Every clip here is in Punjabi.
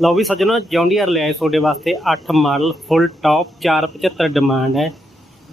ਲਓ ਵੀ ਸੱਜਣੋ ਜੌਂਡੀਅਰ ਲਿਆਏ ਤੁਹਾਡੇ ਵਾਸਤੇ 8 ਮਾਡਲ ਫੁੱਲ ਟਾਪ 475 ਡਿਮਾਂਡ ਹੈ।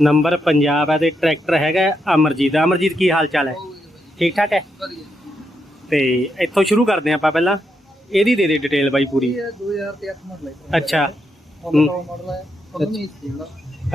ਨੰਬਰ ਪੰਜਾਬ ਹੈ ਤੇ ਟਰੈਕਟਰ ਹੈਗਾ ਅਮਰਜੀਤ ਅਮਰਜੀਤ ਕੀ ਹਾਲ ਚਾਲ ਹੈ? ਠੀਕ ਠਾਕ ਹੈ? ਤੇ ਇੱਥੋਂ ਸ਼ੁਰੂ ਕਰਦੇ ਆਪਾਂ ਪਹਿਲਾਂ। ਇਹਦੀ ਦੇ ਦੇ ਡਿਟੇਲ ਬਾਈ ਪੂਰੀ। ਇਹ 2008 ਮਾਡਲ ਹੈ ਅੱਛਾ। ਮਾਡਲ ਹੈ।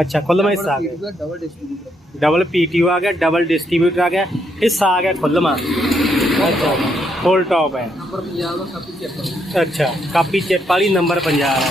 ਅੱਛਾ। ਖੁੱਲ੍ਹਵਾ ਹਿੱਸਾ ਆ ਗਿਆ ਡਬਲ ਡਿਸਟ੍ਰੀਬਿਊਟਰ ਡਬਲ ਪੀਟੀਓ ਆ ਗਿਆ ਡਬਲ ਡਿਸਟ੍ਰੀਬਿਊਟਰ ਆ ਗਿਆ। ਹਿੱਸਾ ਆ ਗਿਆ ਖੁੱਲ੍ਹਵਾ ਅੱਛਾ। ਫੁੱਲ ਟਾਪ ਹੈ। ਨੰਬਰ 50 ਦਾ ਕਾਪੀ ਕਰੋ। ਅੱਛਾ ਕਾਪੀ ਚਿੱਪ ਵਾਲੀ ਨੰਬਰ 50 ਹੈ।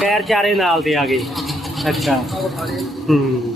ਟਾਇਰ ਚਾਰੇ ਨਾਲ ਦੇ ਆ ਗਏ ਅੱਛਾ ਹੂੰ।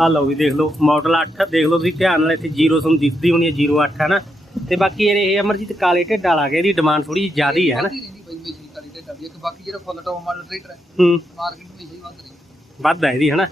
ਆ ਲਓ ਵੀ ਦੇਖ ਲਓ ਮਾਡਲ 8 ਦੇਖ ਲਓ ਤੁਸੀਂ ਧਿਆਨ ਨਾਲ ਇੱਥੇ 0 ਤੁਹਾਨੂੰ ਦਿਖਦੀ ਹੋਣੀ ਹੈ 08 ਹੈ ਨਾ। ਤੇ ਬਾਕੀ ਇਹ ਇਹ ਅਮਰਜੀਤ ਕਾਲੇ ਢਿੱਡ ਵਾਲਾ ਗਿਆ ਇਹਦੀ ਡਿਮਾਂਡ ਥੋੜੀ ਜਿਹੀ ਜ਼ਿਆਦਾ ਹੀ ਨਾ। ਬਾਕੀ ਜਿਹੜਾ ਫੁੱਲ ਟਾਪ ਮਾਡਲ ਟਰੈਕਟਰ ਹੈ ਹੂੰ। ਮਾਰਕੀਟ ਵਿੱਚ ਹੀ ਵੱਧ ਰਹੀ। ਵੱਧ ਹੈ ਇਹਦੀ ਹੈ ਨਾ।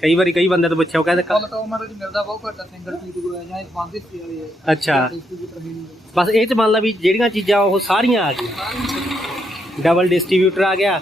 ਕਈ ਵਾਰੀ ਕਈ ਬੰਦੇ ਤੋਂ ਪੁੱਛਿਆ ਉਹ ਕਹਿੰਦੇ ਟਾਪ ਮਾਡਲ ਮਿਲਦਾ ਬਹੁਤ ਘੱਟ ਹੈ ਸਿੰਗਲ ਪੀਟ ਕੋ ਜਾਂ ਇਹ ਬੰਦ ਹਿੱਸੇ ਵਾਲੀ ਅੱਛਾ। ਡਿਸਟ੍ਰੀਬਿਊਟਰ ਹੀ ਨਹੀਂ ਬਸ ਇਹ ਚ ਮੰਨ ਲਾ ਵੀ ਜਿਹੜੀਆਂ ਚੀਜ਼ਾਂ ਉਹ ਸਾਰੀਆਂ ਆ ਗਈਆਂ। ਡਬਲ ਡਿਸਟ੍ਰੀਬਿਊਟਰ ਆ ਗਿਆ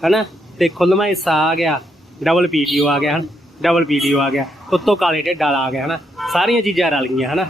ਹਨਾ? ਤੇ ਖੁੱਲ੍ਹਵਾ ਹਿੱਸਾ ਆ ਗਿਆ ਡਬਲ ਪੀਟੀਓ ਆ ਗਿਆ ਹਨਾ? ਡਬਲ ਪੀਟੀਓ ਆ ਗਿਆ ਉੱਤੋਂ ਕਾਲੇ ਢਿੱਡ ਵਾਲਾ ਆ ਗਿਆ ਹਨਾ? ਸਾਰੀਆਂ ਚੀਜ਼ਾਂ ਰਲ ਗਈਆਂ ਹਨਾ?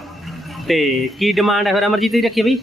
ਤੇ ਕੀ ਡਿਮਾਂਡ ਹੈ ਫਿਰ ਅਮਰਜੀਤ ਦੀ ਰੱਖੀ ਬਈ?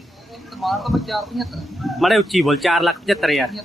ਮਾਰ ਤਾਂ 475 ਮਾੜੇ ਉੱਚੀ ਬੋਲ 475000 75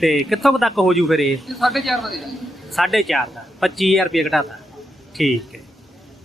ਤੇ ਕਿੱਥੋਂ ਕੁ ਤੱਕ ਹੋ ਜੂ ਫਿਰ ਇਹ? ਇਹ 4.5 ਦਾ ਦੇ ਦਾਂਗੇ 4.5 ਦਾ 25000 ਰੁਪਏ ਘਟਾਤਾ। ਠੀਕ ਹੈ।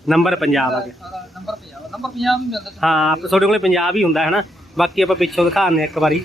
ਨੰਬਰ ਪੰਜਾਬ ਆ ਗਿਆ। ਨੰਬਰ 50 ਨੰਬਰ 50 ਵੀ ਮਿਲਦਾ ਹਾਂ ਆਪ- ਤੁਹਾਡੇ ਕੋਲੇ ਪੰਜਾਬ ਹੀ ਹੁੰਦਾ ਹੈ ਨਾ ਬਾਕੀ ਆਪਾਂ ਪਿੱਛੋਂ ਦਿਖਾਉਂਦੇ ਹਾਂ ਇੱਕ ਵਾਰੀ।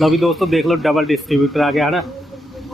ਲਓ ਵੀ ਦੋਸਤੋ ਦੇਖ ਲਓ ਡਬਲ ਡਿਸਟ੍ਰੀਬਿਊਟਰ ਆ ਗਿਆ ਹਨਾ?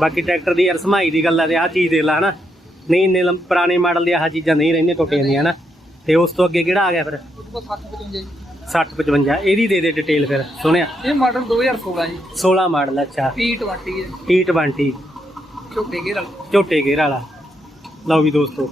ਬਾਕੀ ਟਰੈਕਟਰ ਦੀ ਯਾਰ ਸਮਾਈ ਦੀ ਗੱਲ ਆ ਤੇ ਆਹ ਚੀਜ਼ ਦੇਖ ਲਾ ਹਨਾ? ਨਹੀਂ ਇੰਨੇ ਲੰਮ- ਪੁਰਾਣੇ ਮਾਡਲ ਦੀ ਆਹ ਚੀਜ਼ਾਂ ਨਹੀਂ ਰਹਿੰਦੀਆਂ ਟੁੱਟ ਜਾਂਦੀਆਂ ਹਨਾ? ਤੇ ਉਸ ਤੋਂ ਅੱਗੇ ਕਿਹੜਾ ਆ ਗਿਆ ਫਿਰ? ਤੋਂ ਬਾਅਦ 60 55 60 55 ਇਹਦੀ ਦੇ ਦੇ ਡਿਟੇਲ ਫਿਰ ਸੁਣਿਆ? ਇਹ ਮਾਡਲ 2016 ਜੀ। 16 ਮਾਡਲ ਅੱਛਾ। P20 ਹੈ। T20 ਵਾਲਾ। ਝੋਟੇ ਗੇਅਰ ਵਾਲਾ। ਲਓ ਵੀ ਦੋਸਤੋ।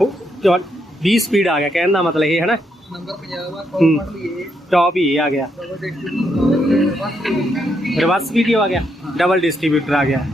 ਉਹ ਚੌ- 20 ਸਪੀਡ ਆ ਗਿਆ ਕਹਿਣ ਦਾ ਮਤਲਬ ਇਹ ਹਨਾ? ਨੰਬਰ 50 ਆ ਹੂੰ। ਟੌਪ ਮਾਡਲ ਇਹ। ਟੌਪ ਹੀ ਇਹ ਆ ਗਿਆ। ਡਬਲ ਡਿਸਟ੍ਰੀਬਿਊਟਰ ਰਿਵਰਸ ਵੀਡੀਓ ਆ ਗਿਆ। ਡਬਲ ਡਿਸਟ੍ਰੀਬਿਊਟਰ ਆ ਗਿਆ।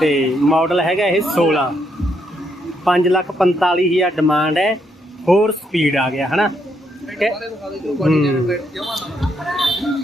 ਤੇ ਮਾਡਲ ਹੈਗਾ ਇਹ 16 5 ਲੱਖ 45000 ਡਿਮਾਂਡ ਹੈ। ਹੋਰ ਸਪੀਡ ਆ ਗਿਆ ਹਨਾ? ਕਿ- ਸਾਰੇ ਵਿਖਾ ਦੇ ਜੋ ਬਾਡੀ ਦੇ ਰੇਟ ਜਮਾ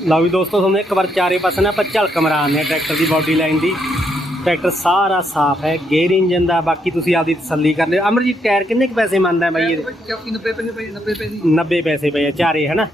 ਨਾ ਲਓ ਵੀ ਦੋਸਤੋ ਤੁਹਾਨੂੰ ਇੱਕ ਵਾਰ ਚਾਰੇ ਪਾਸੇ ਨਾ ਆਪਾਂ ਝਲਕ ਮਰਾਉਂਦੇ ਹਾਂ ਟਰੈਕਟਰ ਦੀ ਬਾਡੀ ਲਾਈਨ ਦੀ। ਟਰੈਕਟਰ ਸਾਰਾ ਸਾਫ਼ ਹੈ ਗੇਅਰ ਇੰਜਨ ਦਾ ਬਾਕੀ ਤੁਸੀਂ ਆਪਦੀ ਤਸੱਲੀ ਕਰ ਲਿਓ ਅਮਰਜੀਤ ਟਾਇਰ ਕਿੰਨੇ ਕੁ ਪੈਸੇ ਮੰਨਦਾ ਹੈ ਬਾਈ ਇਹਦੇ? 90 90 ਪੈਸੇ ਪਏ 90 ਪੈਸੇ। 90 ਪੈਸੇ ਪਏ ਆ ਚਾਰੇ ਹਨਾ?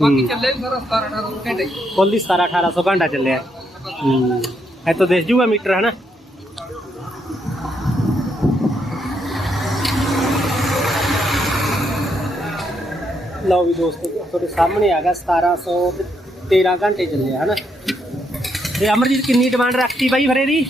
ਬਾਕੀ। ਚੱਲੇ ਵੀ ਸਾਰਾ 17 18 ਘੰਟੇ। ਹੀ। ਕੁੱਲ ਹੀ 17 1800 ਘੰਟਾ ਚੱਲਿਆ। ਹੂੰ। ਇੱਥੋਂ ਦਿਸ ਜੂਗਾ ਮੀਟਰ ਹਨਾ? ਲਓ ਵੀ ਦੋਸਤੋ ਤੁਹਾਡੇ ਸਾਹਮਣੇ ਆ ਗਿਆ 1700 ਤੇ 13 ਘੰਟੇ ਚੱਲਿਆ ਹਨਾ? ਤੇ ਅਮਰਜੀਤ ਕਿੰਨੀ ਡਿਮਾਂਡ ਰੱਖਤੀ ਬਾਈ ਫਿਰ ਇਹਦੀ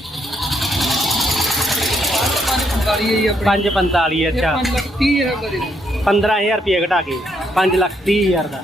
ਪੰਜ 45 ਹੈ ਜੀ ਆਪਣੀ। 545 ਇਹ ਅੱਛਾ। 5 ਲੱਖ 30 ਹਜ਼ਾਰ ਦਾ ਦੇ ਦਾਂਗੇ 15000 ਰੁਪਏ ਘਟਾ ਕੇ 5 ਲੱਖ 30000 ਦਾ।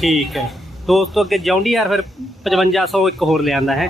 ਠੀਕ ਹੈ। ਦੋਸਤੋ ਅੱਗੇ ਜੌਂਡੀਆਰ ਫਿਰ 5500 ਇੱਕ ਹੋਰ ਲਿਆਂਦਾ ਹੈ।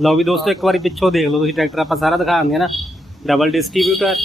ਲਓ ਵੀ ਦੋਸਤੋ ਇੱਕ ਵਾਰੀ ਪਿੱਛੋਂ ਦੇਖ ਲਓ ਤੁਸੀਂ ਟਰੈਕਟਰ ਆਪਾਂ ਸਾਰਾ ਦਿਖਾ ਦਿੰਦੇ ਆ ਨਾ। ਡਬਲ ਡਿਸਟ੍ਰੀਬਿਊਟਰ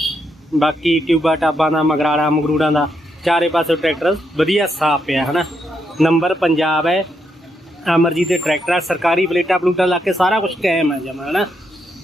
ਬਾਕੀ ਟਿਊਬਾ ਟਾਬਾਂ ਦਾ ਮਗਰਾੜਾ ਮਗਰੂੜਾਂ ਦਾ ਚਾਰੇ ਪਾਸੇ ਟਰੈਕਟਰ ਵਧੀਆ ਸਾਫ਼ ਪਿਆ ਹਨਾ। ਨੰਬਰ ਪੰਜਾਬ ਹੈ। ਅਮਰਜੀਤ ਦੇ ਟਰੈਕਟਰ ਆ, ਸਰਕਾਰੀ ਪਲੇਟਾਂ ਪਲੂਟਾਂ ਲਾ ਕੇ ਸਾਰਾ ਕੁਝ ਕਾਇਮ ਹੈ ਜਮਾ ਹਨਾ?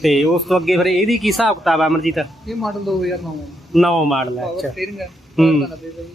ਤੇ ਉਸ ਤੋਂ ਅੱਗੇ ਫਿਰ ਇਹਦੀ ਕੀ ਹਿਸਾਬ ਕਿਤਾਬ ਆ ਅਮਰਜੀਤ? ਇਹ ਮਾਡਲ 2009 ਹੈ ਨੌ। ਮਾਡਲ ਹੈ ਅੱਛਾ। ਸਟੀਅਰਿੰਗ ਹੈ। ਹੂੰ। 90 ਪੈਸੇ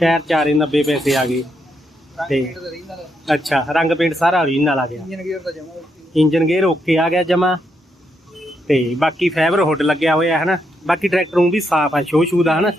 ਟਾਇਰ ਚਾਰੇ 90 ਪੈਸੇ ਆ ਗਏ। ਤੇ- ਰੰਗ ਦਾ ਰਹਿੰਦਾ ਦਾ ਅੱਛਾ ਰੰਗ ਪੇਂਟ ਸਾਰਾ ਓਰੀਜਨਲ ਆ ਗਿਆ। ਇੰਜਨ ਗੇਅਰ ਦਾ ਜਮਾ ਇੰਜਨ ਗੇਅਰ ਓਕੇ ਆ ਗਿਆ ਜਮਾ। ਤੇ ਬਾਕੀ ਫਾਈਬਰ ਹੁੱਡ ਲੱਗਿਆ ਹੋਇਆ ਹੈ ਹਨਾ? ਬਾਕੀ ਟਰੈਕਟਰ ਨੂੰ ਵੀ ਸਾਫ਼ ਹੈ ਸ਼ੋ ਸ਼ੂ ਦਾ ਹਨਾ?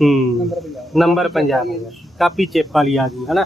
ਹੂੰ। ਨੰਬਰ 50 ਨੰਬਰ 50 ਕਾਪੀ ਚਿੱਪ ਵਾਲੀ ਆ ਗਈ ਹਨਾ?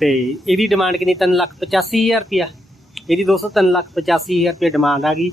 ਤੇ ਇਹਦੀ ਡਿਮਾਂਡ ਕਿੰਨੀ? 3 ਲੱਖ 85000 ਰੁਪਿਆ ਇਹਦੀ 200 3 ਲੱਖ 85000 ਰੁਪਏ ਡਿਮਾਂਡ ਆ ਗਈ।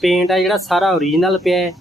ਪੇਂਟ ਆ ਜਿਹੜਾ ਸਾਰਾ ਓਰੀਜਨਲ ਪਿਆ ਹੈ।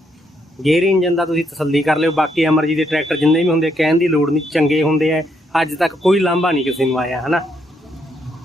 ਗੇਅਰ ਇੰਜਨ ਦਾ ਤੁਸੀਂ ਤਸੱਲੀ ਕਰ ਲਿਓ। ਬਾਕੀ ਅਮਰਜੀ ਦੇ ਟਰੈਕਟਰ ਜਿੰਨੇ ਵੀ ਹੁੰਦੇ ਕਹਿਣ ਦੀ ਲੋੜ ਨਹੀਂ, ਚੰਗੇ ਹੁੰਦੇ ਆ। ਅੱਜ ਤੱਕ ਕੋਈ ਲਾਂਭਾ ਨਹੀਂ ਕਿਸੇ ਨੂੰ ਆਇਆ, ਹਨਾ?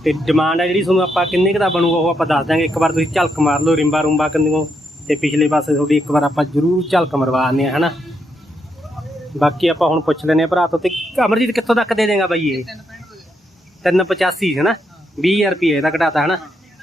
ਤੇ ਡਿਮਾਂਡ ਆ ਜਿਹੜੀ ਤੁਹਾਨੂੰ ਆਪਾਂ ਕਿੰਨੇ ਕੁ ਦਾ ਬਣੂਗਾ, ਉਹ ਆਪਾਂ ਦੱਸ ਦਾਂਗੇ ਇੱਕ ਵਾਰ ਤੁਸੀਂ ਝਲਕ ਮਾਰ ਲਓ ਰਿੰਬਾ ਰੁੰਬਾ ਕੰਨਿਓ। ਤੇ ਪਿਛਲੇ ਪਾਸੇ ਤੁਹਾਡੀ ਇੱਕ ਵਾਰ ਆਪਾਂ ਜ਼ਰੂਰ ਝਲਕ ਮਰਵਾ ਆਨੇ ਆ ਹਨਾ? ਬਾਕੀ ਆਪਾਂ ਹੁਣ ਪੁੱਛ ਲੈਨੇ ਆ ਭਰਾ ਤੋਂ। ਤੇ ਅਮਰਜੀਤ ਕਿੱਥੋਂ ਤੱਕ ਦੇ ਦੇਗਾ ਬਾਈ ਇਹ? 385 ਹੈ ਨਾ 20000 ਰੁਪਏ ਦਾ ਘਟਾਤਾ ਹਨਾ?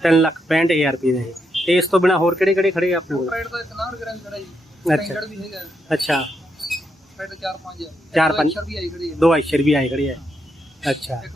3 ਲੱਖ 65000 ਰੁਪਏ ਦਾ ਇਹ। ਤੇ ਇਸ ਤੋਂ ਬਿਨਾ ਹੋਰ ਕਿਹੜੇ ਕਿਹੜੇ ਖੜੇ ਆ ਆਪਣੇ ਕੋਲ? ਰੇਟ ਦਾ 1 ਗ੍ਰਾਮ ਖੜਾ ਜੀ। ਅੱਛਾ। ਵੀ ਹੈਗਾ। ਅੱਛਾ। ਰੇਟ 4 5 ਹੈ ਚਾਰ ਪੰਜ। ਵੀ ਆਈ ਖੜੀ ਹੈ ਦੋ ਆਇਸ਼ਰ ਵੀ ਆਏ ਖੜੇ ਆ। ਅੱਛਾ। ਇੱਕ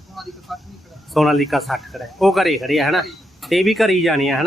ਨਹੀਂ ਖੜਾ। ਸੋਨਾਲੀਕਾ 60 ਖੜਾ। ਹੈ। ਉਹ ਘਰੇ ਖੜੇ ਆ ਹਨਾ? ਤੇ ਇਹ ਵੀ ਘਰੇ ਹੀ ਜਾਣੇ ਆ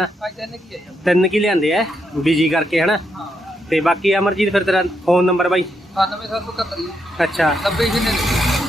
ਕੀ ਆਇਆ ਤਿੰਨ ਕੀ ਲਿਆਂਦੇ ਆ? ਬਿਜ਼ੀ ਕਰਕੇ ਹਨਾ? ਹਾਂ। ਤੇ ਬਾਕੀ ਅਮਰਜੀਤ ਫਿਰ ਤੇਰਾ ਫੋਨ ਨੰਬਰ ਬਾਈ? 9771 ਜੀ। ਅੱਛਾ। 90 ਜਿੰਨੇ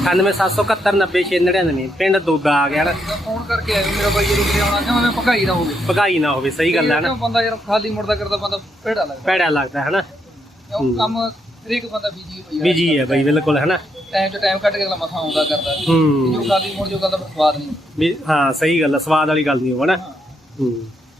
987719099 ਪਿੰਡ ਦੋਦਾ ਆ ਗਿਆ ਨਾ। ਫੋਨ ਕਰਕੇ ਆਇਓ ਮੇਰਾ ਬਾਈ ਆਉਣਾ ਮੈਂ ਭਗਾਈ ਨਾ ਹੋਵੇ। ਭਗਾਈ ਨਾ ਹੋਵੇ ਸਹੀ ਗੱਲ ਹੈ ਨਾ। ਬੰਦਾ ਯਾਰ ਖਾਲੀ ਮੁੜਦਾ ਕਰਦਾ ਬੰਦਾ ਭੇੜਾ ਲੱਗਦਾ। ਭੈੜਾ ਲੱਗਦਾ ਹੈ ਨਾ ਕਿਉਂ ਕੰਮ ਹਰੇਕ ਬੰਦਾ ਬੀਜੀ ਹੋਈ ਬਿਜ਼ੀ ਹੈ ਬਾਈ ਬਿਲਕੁਲ ਹੈ ਨਾ ਟਾਈਮ ਤੋਂ ਟਾਈਮ ਕੱਢ ਕੇ ਅਗਲਾ ਮਸਾ ਆਉਂਦਾ ਕਰਦਾ। ਜੋ ਹੂੰ ਖਾਦੀ ਮੁੜ ਜੋ ਗੱਲ ਦਾ ਸਵਾਦ ਨਹੀਂ। ਵੀ ਹਾਂ ਸਹੀ ਗੱਲ ਆ ਸਵਾਦ ਵਾਲੀ ਗੱਲ ਨਹੀਂ ਹੋਣਾ ਹਾਂ। ਹੂੰ।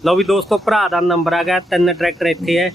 ਲਓ ਵੀ ਦੋਸਤੋ ਭਰਾ ਦਾ ਨੰਬਰ ਆ ਗਿਆ ਤਿੰਨ ਟਰੈਕਟਰ ਇੱਥੇ ਹੈ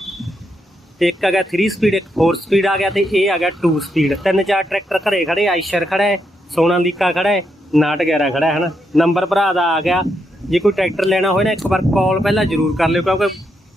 ਇੱਕ ਆ ਗਿਆ 3 ਸਪੀਡ ਇੱਕ 4 ਸਪੀਡ ਆ ਗਿਆ ਤੇ ਇਹ ਆ ਗਿਆ 2 ਸਪੀਡ ਤਿੰਨ ਚਾਰ ਟਰੈਕਟਰ ਘਰੇ ਖੜੇ ਆਇਸ਼ਰ ਖੜਾ ਹੈ ਸੋਨਾ ਸੋਨਾਲੀਕਾ ਖੜਾ ਹੈ, ਨਾਟ 11 ਖੜਾ ਹੈ, ਹਨਾ? ਨੰਬਰ ਭਰਾ ਦਾ ਆ ਗਿਆ। ਜੇ ਕੋਈ ਟਰੈਕਟਰ ਲੈਣਾ ਹੋਏ ਨਾ, ਇੱਕ ਵਾਰ ਕਾਲ ਪਹਿਲਾਂ ਜ਼ਰੂਰ ਕਰ ਲਿਓ, ਕਿਉਂਕਿ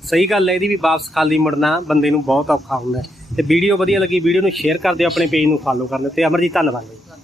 ਸਹੀ ਗੱਲ ਹੈ ਇਹਦੀ ਵੀ ਵਾਪਸ ਖਾਲੀ ਮੁੜਨਾ ਬੰਦੇ ਨੂੰ ਬਹੁਤ ਔਖਾ ਹੁੰਦਾ ਹੈ। ਤੇ ਵੀਡੀਓ ਵਧੀਆ ਲੱਗੀ ਵੀਡੀਓ ਨੂੰ ਸ਼ੇਅਰ ਕਰ ਦਿਓ, ਆਪਣੇ ਪੇਜ ਨੂੰ ਫਾਲੋ ਕਰ ਲਿਓ। ਤੇ ਅਮਰਜੀਤ, ਧੰਨਵਾਦ। ਜੀ